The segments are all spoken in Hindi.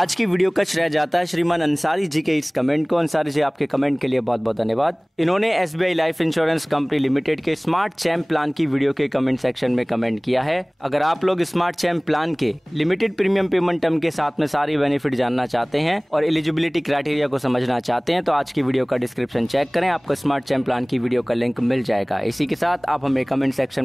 आज की वीडियो का श्रेय जाता है। श्रीमान अंसारी जी के इस कमेंट को। अंसारी जी, आपके कमेंट के लिए बहुत बहुत धन्यवाद। इन्होंने SBI life insurance company limited के स्मार्ट चैम्प प्लान की वीडियो के कमेंट सेक्शन में कमेंट किया है। अगर आप लोग स्मार्ट चैम्प प्लान के लिमिटेड प्रीमियम पेमेंट टर्म के साथ में सारी बेनिफिट जानना चाहते हैं और एलिजिबिलिटी क्राइटेरिया को समझना चाहते हैं तो आज की वीडियो का डिस्क्रिप्शन चेक करें। आपको स्मार्ट चैम्प प्लान की वीडियो का लिंक मिल जाएगा। इसी के साथ आप हमें कमेंट सेक्शन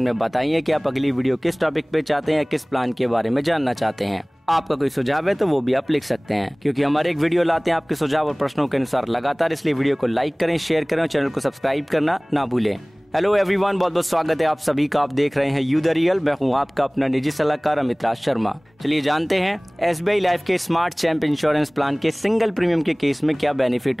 में बताइए कि आप अगली वीडियो किस टॉपिक पे चाहते हैं, किस प्लान के बारे में जानना चाहते हैं। आपका कोई सुझाव है तो वो भी आप लिख सकते हैं। क्योंकि हमारे एक वीडियो लाते हैं आपके सुझाव और प्रश्नों के अनुसार लगातार, इसलिए वीडियो को लाइक करें, शेयर करें और चैनल को सब्सक्राइब करना ना भूलें। हेलो एवरीवन बहुत बहुत स्वागत है आप सभी का। आप देख रहे हैं यू द रियल मैं हूँ आपका अपना निजी सलाहकार अमित राज शर्मा। चलिए जानते हैं एसबीआई लाइफ के स्मार्ट चैंप इंश्योरेंस प्लान के सिंगल प्रीमियम के केस में क्या बेनिफिट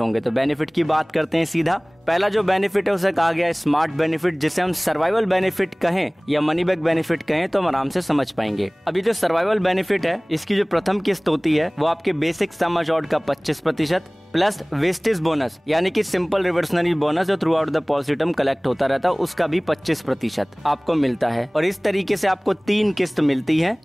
होंगे? तो बेनिफिट की बात करते हैं सीधा। पहला जो बेनिफिट है, उसे कहा गया है स्मार्ट बेनिफिट जिसे हम सर्वाइवल बेनिफिट कहें या मनी बैक बेनिफिट कहें तो हम आराम से समझ पाएँगे। अभी जो सर्वाइवल बेनिफिट है, इसकी जो प्रथम किस्त होती है, वो आपके बेसिक सम अशॉर्ड का 25 प्रतिशत प्लस वेस्टेज बोनस, यानी कि सिंपल रिवर्सनरी बोनस जो throughout the policy term collect होता रहता है, उसका भी 25 प्रतिशत आपको मिलता है। और इस तरीके से आपको तीन किस्त मिलती है,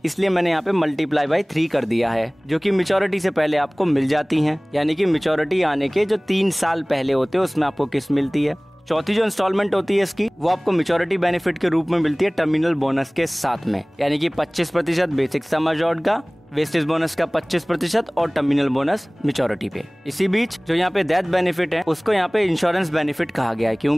इसलिए मैंने यहाँ पे मल्टीप्लाई बाई थ्री कर दिया है, जो कि मेचोरिटी से पहले आपको मिल जाती है। यानी कि मेचोरिटी आने के जो तीन साल पहले होते हैं, उसमें आपको किस्त मिलती है। चौथी जो इंस्टॉलमेंट होती है इसकी, वो आपको मेचोरिटी बेनिफिट के रूप में मिलती है टर्मिनल बोनस के साथ में। यानी कि 25 प्रतिशत बेसिक समर का वेस्टेज बोनस का 25 प्रतिशत और टर्मिनल बोनस मेचोरिटी पे। इसी बीच जो यहाँ पे डेथ बेनिफिट है, उसको यहाँ पे इंश्योरेंस बेनिफिट कहा गया है। क्यों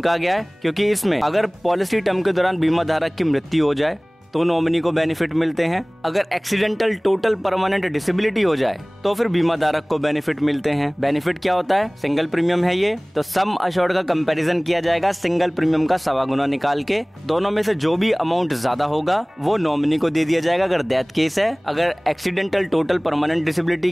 कहा गया है? क्योंकि इसमें अगर पॉलिसी टर्म के दौरान बीमा धारक की मृत्यु हो जाए तो नॉमिनी को बेनिफिट मिलते हैं। अगर एक्सीडेंटल टोटल परमानेंट डिसेबिलिटी हो जाए तो फिर बीमा धारक को बेनिफिट मिलते हैं। बेनिफिट क्या होता है? सिंगल प्रीमियम है ये। तो सम अशोर्ड का कंपैरिजन किया जाएगा। सिंगल प्रीमियम का सवा गुना निकाल के। दोनों में से जो भी अमाउंट ज़्यादा होगा, वो नॉमिनी को दे दिया जाएगा अगर डेथ केस है। अगर accidental total permanent disability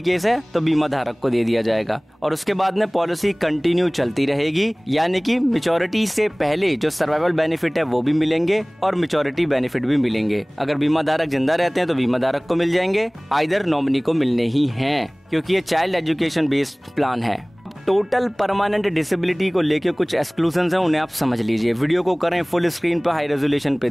case है तो बीमा धारक को दे दिया जाएगा। और उसके बाद में पॉलिसी कंटिन्यू चलती रहेगी। यानी कि मेचोरिटी से पहले जो सर्वाइवल बेनिफिट है, वो भी मिलेंगे और मेचोरिटी बेनिफिट भी मिलेंगे। मिलेंगे अगर बीमा धारक ज़िंदा रहते हैं तो बीमा धारक को मिल जाएँगे। आइधर नॉमिनी को मिलने ही हैं, क्योंकि ये चाइल्ड एजुकेशन बेस्ड प्लान है। टोटल परमानेंट डिसेबिलिटी को लेके कुछ एक्सक्लूजन है, उन्हें आप समझ लीजिए। वीडियो को करें फुल स्क्रीन पर, हाई रेजोल्यूशन पे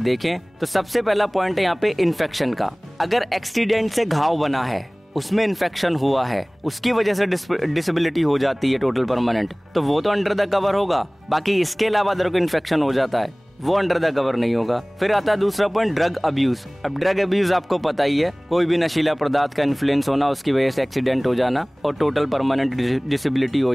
देखें। तो सबसे पहला पॉइंट है यहाँ पे इन्फेक्शन का। अगर एक्सीडेंट से घाव बना है, उसमें इन्फेक्शन हुआ है, उसकी वजह से डिसेबिलिटी हो जाती है टोटल परमानेंट तो वो तो अंडर द कवर होगा। बाकी इसके अलावा अदर को इन्फेक्शन हो जाता है। वो अंडर द कवर नहीं होगा। फिर आता है दूसरा पॉइंट ड्रग अब्यूज अब ड्रग अब्यूज आपको पता ही है, कोई भी नशीला पदार्थ का इन्फ्लुएंस होना, उसकी वजह से एक्सीडेंट हो जाना और टोटल परमानेंट डिसेबिलिटी हो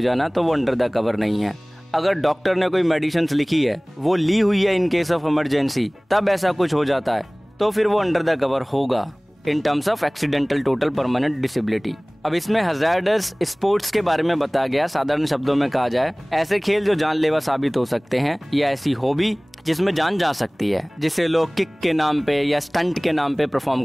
जाना तो वो अंडर द कवर नहीं है। अगर डॉक्टर ने कोई मेडिसिन लिखी है, वो ली हुई है इन केस ऑफ़ इमरजेंसी तब ऐसा कुछ हो जाता है तो फिर वो अंडर द कवर होगा। In terms of accidental total permanent disability अब इसमें हजारडस स्पोर्ट्स के बारे में बताया गया, साधारण शब्दों में कहा जाए, ऐसे खेल जो जानलेवा साबित हो सकते हैं, या ऐसी हॉबी जिसमें जान जा सकती है, जिसे लोग किक के नाम पे या स्टंट के नाम पे परफॉर्म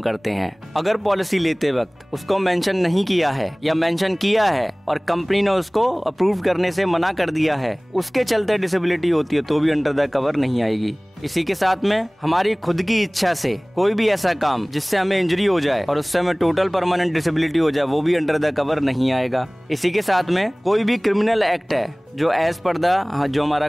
करते हैं। अगर पॉलिसी लेते वक्त उसको मेंशन नहीं किया है या मेंशन किया है और कंपनी ने उसको अप्रूव करने से मना कर दिया है, उसके चलते डिसेबिलिटी होती है तो भी अंडर द कवर नहीं आएगी। इसी के साथ में हमारी खुद की इच्छा से कोई भी ऐसा काम जिससे हमें इंजरी हो जाए और उससे हमें टोटल परमानेंट डिसेबिलिटी हो जाए, वो भी अंडर द कवर नहीं आएगा। इसी के साथ में कोई भी क्रिमिनल एक्ट है, जो एज पर द जो हमारा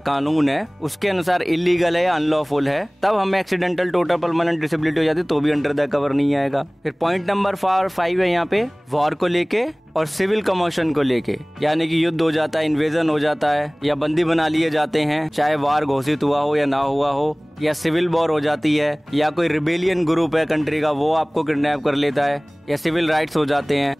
कानून है, उसके अनुसार इलीगल है अनलॉफुल है, तब हमें एक्सीडेंटल टोटल परमानेंट डिसेबिलिटी हो जाती तो भी अंडर द कवर नहीं आएगा। फिर पॉइंट नंबर फार फाइव है यहाँ पे वॉर को लेके और सिविल कमोशन को लेके। यानी कि युद्ध हो जाता है इन्वेजन हो जाता है, या बंदी बना लिए जाते हैं, चाहे वार घोषित हुआ हो या ना हुआ हो, या सिविल वॉर हो जाती है, या कोई रिबेलियन ग्रुप है कंट्री का, वो आपको किडनैप कर लेता है। या सिविल राइट्स हो जाते हैं।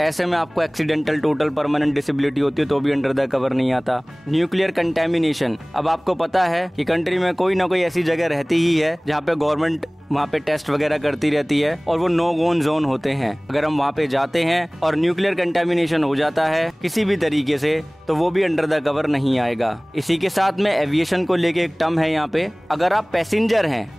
ऐसे में आपको एक्सीडेंटल टोटल परमानेंट डिसेबिलिटी होती है तो भी अंडर द कवर नहीं आता। Nuclear contamination. अब आपको पता है कि कंट्री में कोई ना कोई ऐसी जगह रहती ही है, जहाँ पे गवर्नमेंट वहाँ पे टेस्ट वगैरह करती रहती है और वो नो गोन जोन होते हैं। अगर हम वहाँ पे जाते हैं और न्यूक्लियर कंटेमिनेशन हो जाता है किसी भी तरीके से तो वो भी अंडर द कवर नहीं आएगा। इसी के साथ में एविएशन को लेके एक टर्म है यहाँ पे, अगर आप पैसेंजर हैं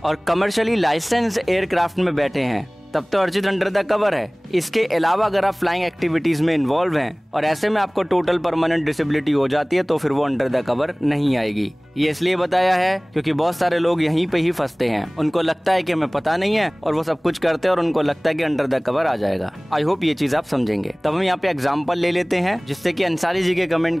और कमर्शियली लाइसेंस एयरक्राफ्ट में बैठे हैं, तब तो अर्जित अंडर द कवर है। इसके अलावा अगर आप फ्लाइंग एक्टिविटीज़ में इन्वॉल्व हैं और ऐसे में आपको टोटल परमानेंट डिसेबिलिटी हो जाती है तो फिर वो अंडर द कवर नहीं आएगी। ये इसलिए बताया है क्योंकि बहुत सारे लोग यहीं पे ही फंसते हैं। उनको लगता है कि हमें पता नहीं है और वो सब कुछ करते हैं और उनको लगता है कि अंडर द कवर आ जाएगा। आई होप ये चीज़ आप समझेंगे। तब हम यहाँ पे एग्ज़ाम्पल ले लेते हैं, जिससे कि अंसारी जी के कमेंट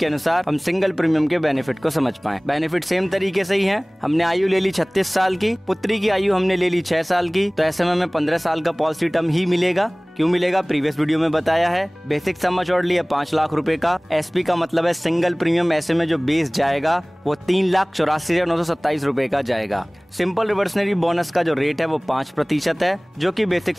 के अनुसार हम सिंगल प्रीमियम के बेनिफिट को समझ पाए। बेनिफिट सेम तरीके से ही है। हमने आयु ले ली छत्तीस साल की, पुत्री की आयु हमने ले ली छह साल की तो ऐसे में हमें पंद्रह साल का पॉलिसी टर्म ही मिलेगा। क्यों मिलेगा? प्रीवियस वीडियो में बताया है। बेसिक सम अचोर्ड लिया पाँच लाख रुपए का। एसपी का मतलब है सिंगल प्रीमियम ऐसे में जो बेस जाएगा, वो तीन लाख चौरासी हज़ार नौ सौ सत्ताईस रूपए का जाएगा। सिंपल रिवर्सनरी बोनस का जो रेट है, वो पाँच प्रतिशत है, जो कि बेसिक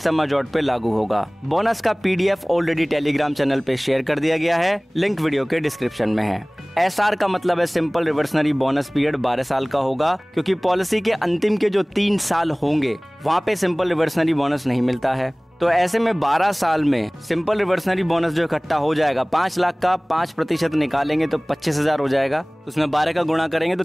सम जॉट पे लागू होगा। बोनस का पीडीएफ ऑलरेडी टेलीग्राम चैनल पे शेयर कर दिया गया है। लिंक वीडियो के डिस्क्रिप्शन में है। एस आर का मतलब है सिंपल रिवर्सनरी बोनस पीरियड बारह साल का होगा, क्योंकि पॉलिसी के अंतिम के जो तीन साल होंगे, वहाँ पे सिंपल रिवर्सनरी बोनस नहीं मिलता है। तो ऐसे में 12 साल में सिंपल रिवर्सनरी बोनस जो इकट्ठा हो जाएगा, पाँच लाख का पाँच प्रतिशत निकालेंगे तो पच्चीस हज़ार हो जाएगा। उसमें बारह का गुणा करेंगे तो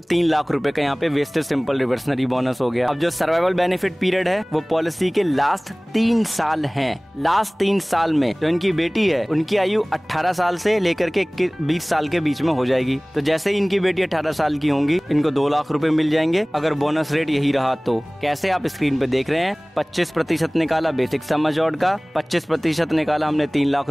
तीन लाख रुपए का यहाँ पे वेस्टेज सिंपल रिवर्सनरी बोनस हो गया। अब जो सर्वाइवल बेनिफिट पीरियड है, वो पॉलिसी के लास्ट तीन साल हैं। लास्ट तीन साल में जो इनकी बेटी है, उनकी आयु 18 साल से लेकर के 20 साल के बीच में हो जाएगी। तो जैसे ही इनकी बेटी 18 साल की होंगी, इनको दो लाख रुपए मिल जाएँगे। अगर बोनस रेट यही रहा तो। कैसे आप स्क्रीन पे देख रहे हैं? पच्चीस प्रतिशत निकाला बेसिक समझ का, पच्चीस प्रतिशत निकाला हमने तीन लाख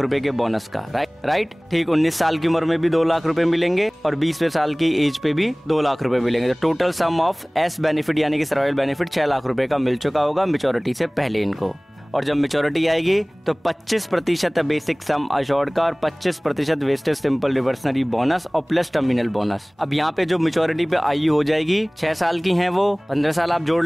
रुपए के बोनस का। राइट राइट ठीक, उन्नीस साल की उम्र में भी दो लाख रुपए मिलेंगे और बीसवे साल की एज पे भी दो लाख रुपए मिलेंगे। तो total sum of as benefit यानी कि सर्वाइवल बेनिफिट छह लाख रुपए का मिल चुका होगा मेचोरिटी से पहले इनको। और जब मेचोरिटी आएगी तो 25 प्रतिशत बेसिक सम अशोर्ड का और 25 प्रतिशत वेस्टेज सिंपल रिवर्सनरी बोनस और प्लस टर्मिनल बोनस अब यहाँ पे जो मेचोरिटी पे आयु हो जाएगी, छह साल की है वो, पंद्रह साल आप जोड़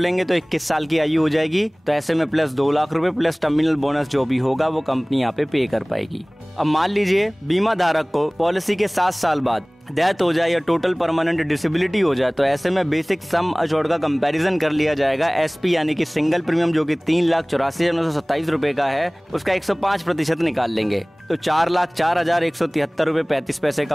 लेंगे तो इक्कीस साल की आयु हो जाएगी। तो ऐसे में प्लस दो लाख रुपए प्लस टर्मिनल बोनस जो भी होगा, वो कंपनी यहाँ पे पे कर पाएगी। अब मान लीजिए बीमा धारक को पॉलिसी के सात साल बाद डेथ हो जाए या टोटल परमानेंट डिसेबिलिटी हो जाए तो ऐसे में बेसिक सम अशोर्ड का कंपैरिजन कर लिया जाएगा। एसपी यानी कि सिंगल प्रीमियम जो कि तीन लाख चौरासी हज़ार नौ सौ सत्ताईस रुपए का है, उसका एक सौ पाँच प्रतिशत निकाल लेंगे। तो चार लाख चार हज़ार एक सौ तिहत्तर रूपए पैंतीस पैसे का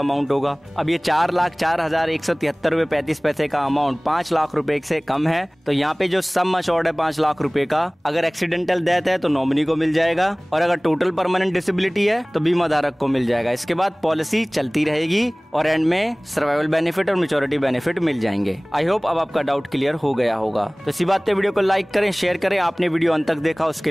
अमाउंट होगा। अब ये चार लाख चार हज़ार एक सौ तिहत्तर रूपए पैंतीस पैसे का अमाउंट पाँच लाख रुपए से कम है तो यहाँ पे जो सम अचोर्ड है पाँच लाख रुपए का, अगर एक्सीडेंटल डेथ है तो नॉमिनी को मिल जाएगा, और अगर टोटल परमानेंट डिसेबिलिटी है तो बीमा धारक को मिल जाएगा। इसके बाद पॉलिसी चलती रहेगी और एंड में सर्वाइवल बेनिफिट और मेचोरिटी बेनिफिट मिल जाएँगे। आई होप अब आपका डाउट क्लियर हो गया होगा। तो इसी बात वीडियो को लाइक करें शेयर करें। आपने वीडियो अंत तक देखा, उसके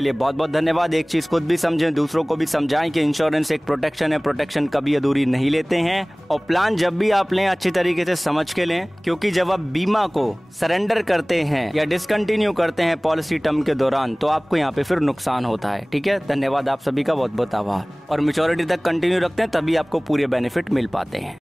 लिए बहुत बहुत धन्यवाद। एक चीज़ खुद भी समझें, दूसरों को भी समझाएँ कि इंश्योरेंस एक प्रोटेक्शन है प्रोटेक्शन कभी अधूरी नहीं लेते हैं। और प्लान जब भी आप लें, अच्छी तरीके से समझ के लें, क्योंकि जब आप बीमा को सरेंडर करते हैं या डिसकंटिन्यू करते हैं पॉलिसी टर्म के दौरान तो आपको यहाँ पे फिर नुकसान होता है। ठीक है? धन्यवाद, आप सभी का बहुत बहुत आभार। और मेचोरिटी तक कंटिन्यू रखते हैं, तभी आपको पूरे बेनिफिट मिल पाते हैं।